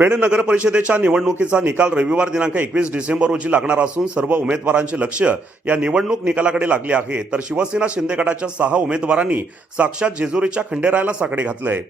पेण नगर परिषदेच्या निवडणुकीचा निकाल रविवार दिनांक एकवीस डिसेंबर रोजी लागणार असून सर्व उमेदवारांचे लक्ष या निवडणूक निकालाकडे लागले आहे. तर शिवसेना शिंदे गटाच्या सहा उमेदवारांनी साक्षात जेजुरीच्या खंडेरायाला साकडे घातलंय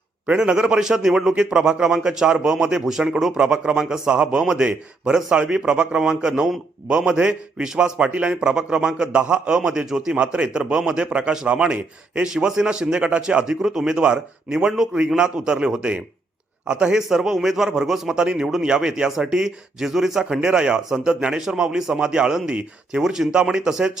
पेण नगर परिषद निवडणुकीत प्रभाग क्रमांक चार ब मध्ये भूषण कडू प्रभाग क्रमांक सहा ब मध्ये भरत साळवी प्रभाग क्रमांक नऊ ब मध्ये विश्वास पाटील आणि प्रभाग क्रमांक दहा अ मध्ये ज्योती म्हात्रे तर ब मध्ये प्रकाश रामाणे हे शिवसेना शिंदे गटाचे अधिकृत उमेदवार निवडणूक रिंगणात उतरले होते. आता हे सर्व उमेदवार भरघोस मताने निवडून यावेत. यासाठी जेजुरीचा खंडेराया संत ज्ञानेश्वर माऊली समाधी आळंदी थेऊर चिंतामणी तसेच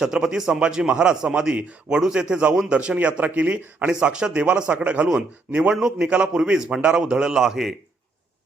छत्रपती संभाजी महाराज समाधी वडूच येथे जाऊन दर्शन यात्रा केली आणि साक्षात देवाला साकडं घालून निवडणूक निकालापूर्वीच भंडारा उधळला आहे.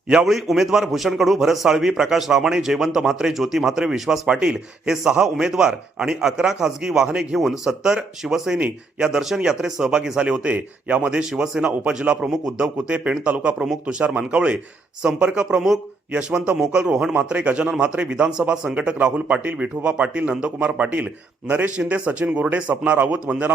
यावेळी उमेदवार भूषण कडू भरत साळवी प्रकाश रामाणे जयवंत म्हात्रे ज्योती म्हात्रे विश्वास पाटील हे सहा उमेदवार आणि अकरा खासगी वाहने घेऊन सत्तर शिवसैनिक या दर्शन यात्रेत सहभागी झाले होते. यामध्ये शिवसेना उपजिल्हा प्रमुख उद्धव कुते पेण तालुका प्रमुख तुषार मानकावळे संपर्क प्रमुख यशवंत मोकल रोहन म्हात्रे गजानन म्हात्रे विधानसभा संघटक राहुल पाटील विठोबा पाटील नंदकुमार पाटील नरेश शिंदे सचिन गोरडे सपना राऊत वंदना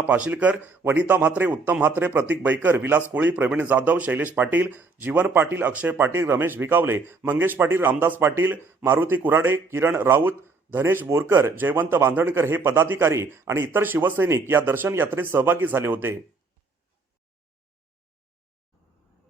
पाशीलकर वनिता म्हात्रे उत्तम म्हात्रे प्रतीक बैकर विलास कोळी प्रवीण जाधव शैलेश पाटील जीवन पाटील अक्षय पाटील रमेश भिकावले मंगेश पाटील रामदास पाटील मारुती कुराडे किरण राऊत धनेश बोरकर जयवंत बांधणकर हे पदाधिकारी आणि इतर शिवसैनिक या दर्शन यात्रेत सहभागी झाले होते.